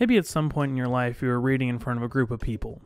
Maybe at some point in your life you were reading in front of a group of people,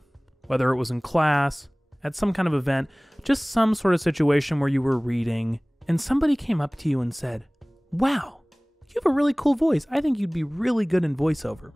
whether it was in class, at some kind of event, just some sort of situation where you were reading, and somebody came up to you and said, Wow, you have a really cool voice. I think you'd be really good in voiceover.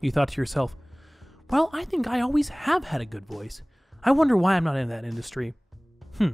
You thought to yourself, Well, I think I always have had a good voice. I wonder why I'm not in that industry. Hmm.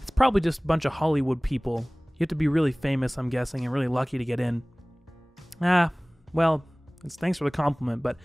It's probably just a bunch of Hollywood people. You have to be really famous, I'm guessing, and really lucky to get in. Ah, well, it's thanks for the compliment, but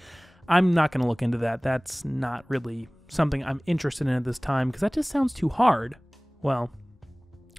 I'm not going to look into that. That's not really something I'm interested in at this time because that just sounds too hard. Well,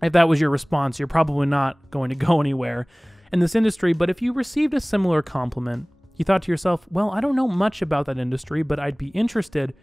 if that was your response, you're probably not going to go anywhere in this industry. But if you received a similar compliment, you thought to yourself, well, I don't know much about that industry, but I'd be interested.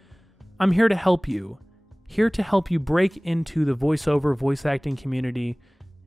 I'm here to help you. Here to help you break into the voiceover, voice acting community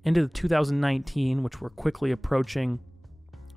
into 2019, which we're quickly approaching.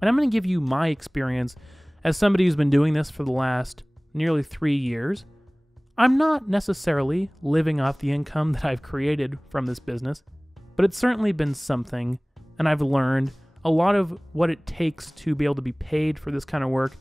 And I'm going to give you my experience as somebody who's been doing this for the last nearly three years. I'm not necessarily living off the income that I've created from this business, but it's certainly been something, and I've learned a lot of what it takes to be able to be paid for this kind of work,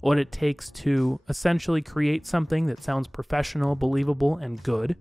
what it takes to essentially create something that sounds professional, believable, and good,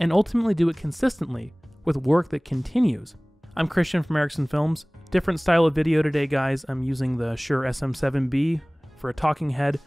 and ultimately do it consistently with work that continues. I'm Christian from Erickson Films. Different style of video today, guys. I'm using the Shure SM7B for a talking head.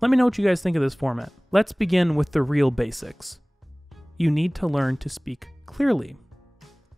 Let me know what you guys think of this format. Let's begin with the real basics. You need to learn to speak clearly.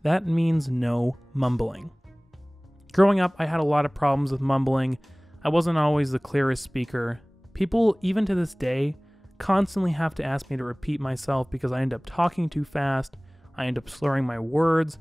That means no mumbling. Growing up, I had a lot of problems with mumbling. I wasn't always the clearest speaker. People, even to this day, constantly have to ask me to repeat myself because I end up talking too fast, I end up slurring my words.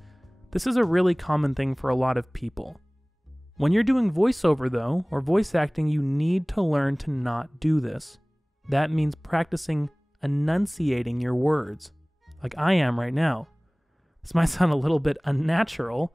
This is a really common thing for a lot of people. When you're doing voiceover, though, or voice acting, you need to learn to not do this. That means practicing enunciating your words, like I am right now. This might sound a little bit unnatural,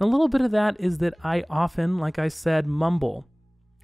and a little bit of that is that I often, like I said, mumble.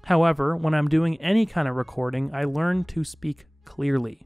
However, when I'm doing any kind of recording, I learn to speak clearly,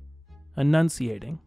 enunciating.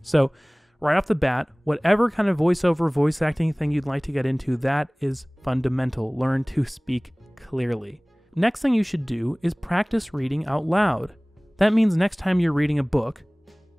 So, right off the bat, whatever kind of voiceover, voice acting thing you'd like to get into, that is fundamental. Learn to speak clearly. Next thing you should do is practice reading out loud. That means next time you're reading a book,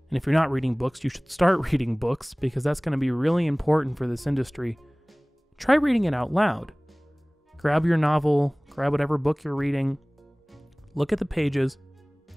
and if you're not reading books, you should start reading books because that's going to be really important for this industry. Try reading it out loud. Grab your novel, grab whatever book you're reading, look at the pages,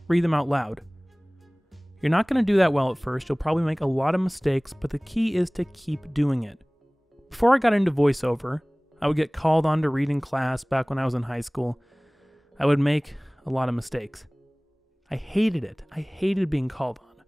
read them out loud. You're not going to do that well at first. You'll probably make a lot of mistakes, but the key is to keep doing it. Before I got into voiceover, I would get called on to read in class back when I was in high school. I would make a lot of mistakes. I hated it. I hated being called on.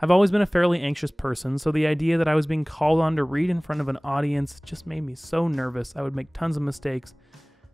I've always been a fairly anxious person, so the idea that I was being called on to read in front of an audience just made me so nervous. I would make tons of mistakes.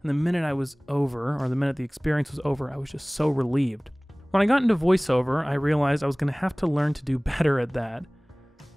And the minute I was over, or the minute the experience was over, I was just so relieved. When I got into voiceover, I realized I was going to have to learn to do better at that.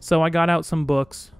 So I got out some books,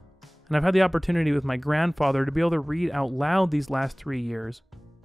and I've had the opportunity with my grandfather to be able to read out loud these last three years,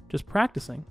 just practicing.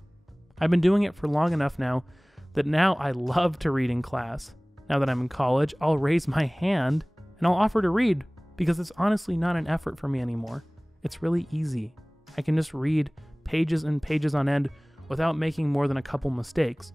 I've been doing it for long enough now that now I love to read in class. Now that I'm in college, I'll raise my hand and I'll offer to read because it's honestly not an effort for me anymore. It's really easy. I can just read pages and pages on end without making more than a couple mistakes.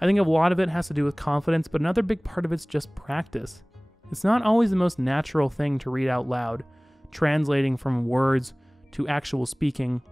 I think a lot of it has to do with confidence, but another big part of it's just practice. It's not always the most natural thing to read out loud, translating from words to actual speaking.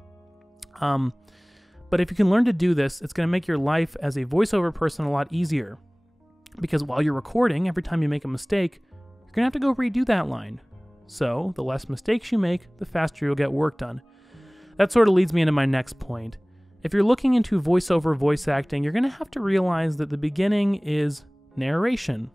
Um, but if you can learn to do this, it's going to make your life as a voiceover person a lot easier. Because while you're recording, every time you make a mistake, you're going to have to go redo that line. So, the less mistakes you make, the faster you'll get work done. That sort of leads me into my next point. If you're looking into voiceover voice acting, you're going to have to realize that the beginning is narration,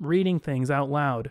reading things out loud.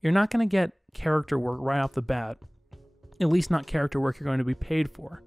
You're not going to get character work right off the bat, at least not character work you're going to be paid for.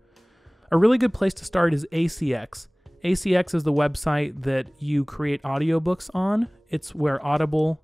A really good place to start is ACX. ACX is the website that you create audiobooks on. It's where Audible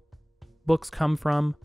books come from.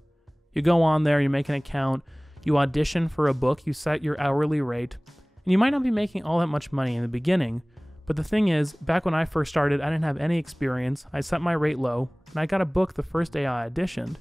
You go on there, you make an account, you audition for a book, you set your hourly rate, and you might not be making all that much money in the beginning, but the thing is, back when I first started, I didn't have any experience. I set my rate low, and I got a book the first day I auditioned.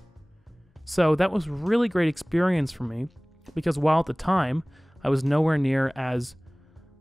So that was really great experience for me, because while at the time I was nowhere near as,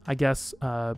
I guess, uh,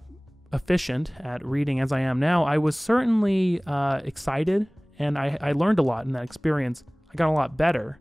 efficient at reading as I am now, I was certainly uh, excited and I, I learned a lot in that experience. I got a lot better.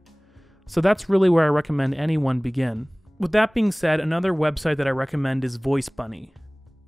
So that's really where I recommend anyone begin. With that being said, another website that I recommend is Voice Bunny.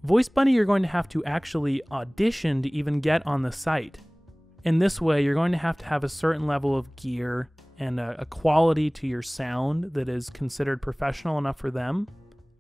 Voice Bunny, you're going to have to actually audition to even get on the site. In this way, you're going to have to have a certain level of gear and a, a quality to your sound that is considered professional enough for them.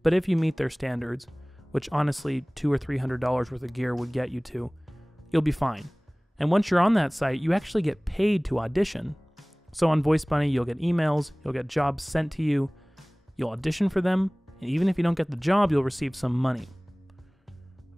But if you meet their standards, which honestly two or three hundred dollars worth of gear would get you to, you'll be fine. And once you're on that site, you actually get paid to audition. So on Voice Bunny, you'll get emails, you'll get jobs sent to you, you'll audition for them, and even if you don't get the job, you'll receive some money.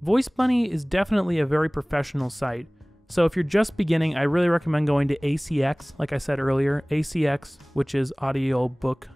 Voice Bunny is definitely a very professional site. So if you're just beginning, I really recommend going to ACX, like I said earlier, ACX, which is Audio Book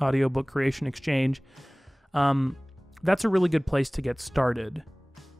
Audiobook Creation Exchange. Um, that's a really good place to get started.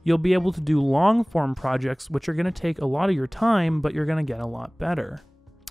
You'll be able to do long form projects, which are going to take a lot of your time, but you're going to get a lot better.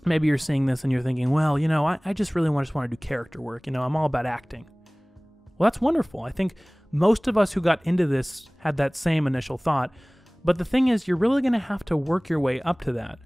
Maybe you're seeing this and you're thinking, well, you know, I, I just really want, just want to do character work. You know, I'm all about acting. Well, that's wonderful. I think most of us who got into this had that same initial thought. But the thing is, you're really going to have to work your way up to that.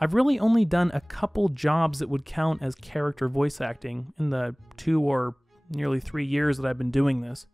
I've really only done a couple jobs that would count as character voice acting in the two or nearly three years that I've been doing this.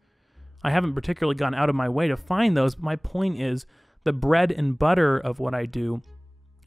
I haven't particularly gone out of my way to find those, but my point is the bread and butter of what I do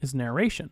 is narration.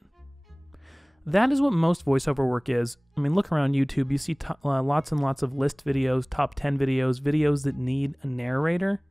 That is what most voiceover work is. I mean, look around YouTube, you see uh, lots and lots of list videos, top 10 videos, videos that need a narrator.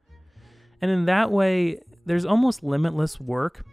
And in that way, there's almost limitless work.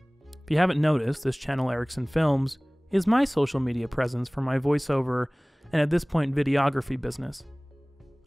If you haven't noticed, this channel, Erickson Films, is my social media presence for my voiceover and at this point, videography business.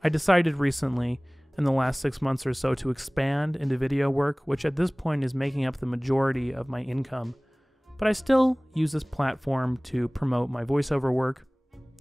I decided recently, in the last six months or so, to expand into video work, which at this point is making up the majority of my income. But I still use this platform to promote my voiceover work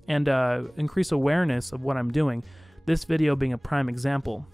and uh, increase awareness of what I'm doing, this video being a prime example.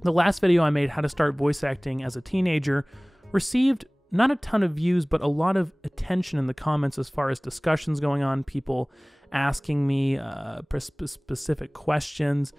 The last video I made, How to Start Voice Acting as a Teenager, received not a ton of views, but a lot of attention in the comments as far as discussions going on, people asking me uh, specific questions.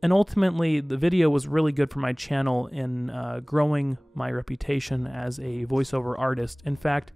And ultimately, the video was really good for my channel in uh, growing my reputation as a voiceover artist. In fact,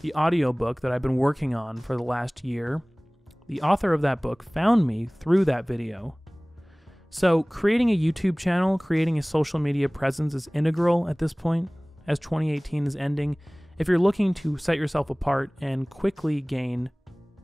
the audiobook that I've been working on for the last year, the author of that book found me through that video so, creating a YouTube channel, creating a social media presence is integral at this point as 2018 is ending if you're looking to set yourself apart and quickly gain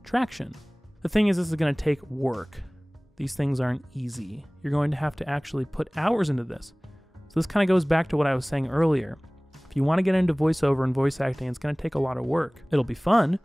traction. The thing is, this is going to take work. These things aren't easy. You're going to have to actually put hours into this. So, this kind of goes back to what I was saying earlier. If you want to get into voiceover and voice acting, it's going to take a lot of work. It'll be fun.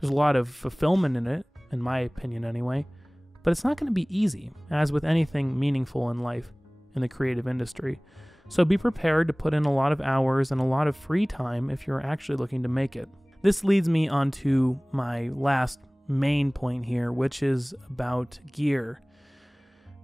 There's a lot of fulfillment in it, in my opinion, anyway but it's not going to be easy, as with anything meaningful in life in the creative industry. So be prepared to put in a lot of hours and a lot of free time if you're actually looking to make it. This leads me on to my last main point here, which is about gear.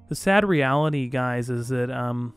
The sad reality, guys, is that um,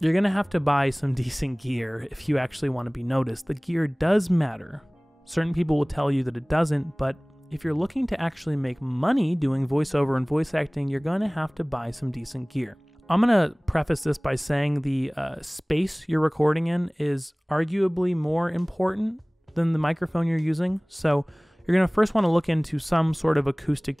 you're going to have to buy some decent gear if you actually want to be noticed. The gear does matter. Certain people will tell you that it doesn't, but if you're looking to actually make money doing voiceover and voice acting, you're going to have to buy some decent gear. I'm going to preface this by saying the uh, space you're recording in is arguably more important than the microphone you're using. So you're going to first want to look into some sort of acoustic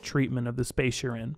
treatment of the space you're in.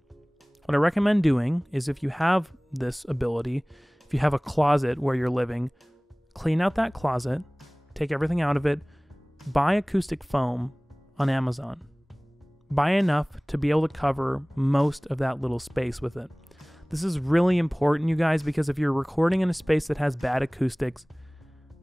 What I recommend doing is if you have this ability, if you have a closet where you're living, clean out that closet, take everything out of it, buy acoustic foam on Amazon buy enough to be able to cover most of that little space with it. This is really important, you guys, because if you're recording in a space that has bad acoustics,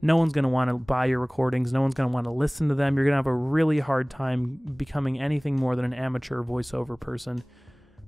no one's going to want to buy your recordings. No one's going to want to listen to them. You're going to have a really hard time becoming anything more than an amateur voiceover person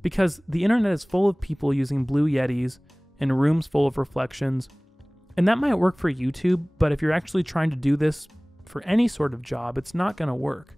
because the internet is full of people using Blue Yetis in rooms full of reflections. And that might work for YouTube, but if you're actually trying to do this for any sort of job, it's not going to work.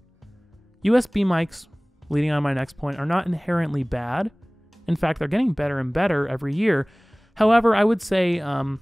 USB mics leading on my next point, are not inherently bad. In fact, they're getting better and better every year. However, I would say um,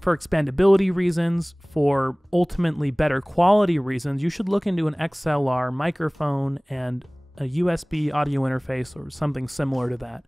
for expandability reasons, for ultimately better quality reasons, you should look into an XLR microphone and a USB audio interface or something similar to that.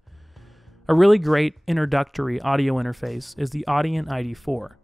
A really great introductory audio interface is the Audient ID4.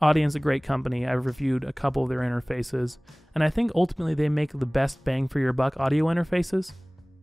Audient's a great company. I've reviewed a couple of their interfaces, and I think ultimately they make the best bang for your buck audio interfaces.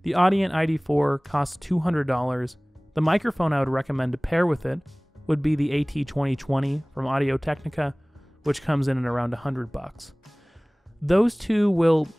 The Audient ID4 costs $200. The microphone I would recommend to pair with it would be the AT2020 from Audio Technica, which comes in at around 100 bucks. Those two will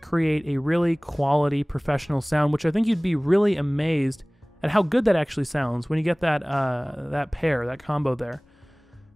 create a really quality professional sound, which I think you'd be really amazed at how good that actually sounds when you get that uh, that pair, that combo there.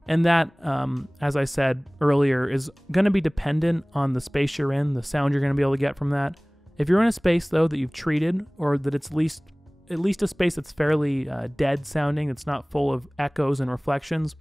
And that, um, as I said earlier, is going to be dependent on the space you're in, the sound you're going to be able to get from that. If you're in a space though that you've treated, or that it's least at least a space that's fairly uh, dead sounding, it's not full of echoes and reflections,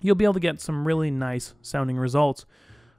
you'll be able to get some really nice sounding results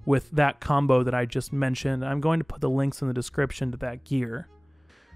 with that combo that I just mentioned. I'm going to put the links in the description to that gear.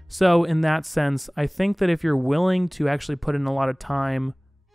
So, in that sense, I think that if you're willing to actually put in a lot of time,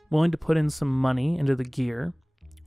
willing to put in some money into the gear,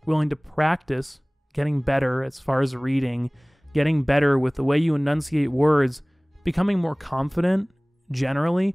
willing to practice getting better as far as reading, getting better with the way you enunciate words, becoming more confident generally,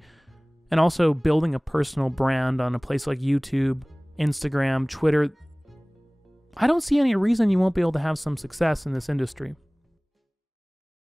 and also building a personal brand on a place like YouTube, Instagram, Twitter, I don't see any reason you won't be able to have some success in this industry.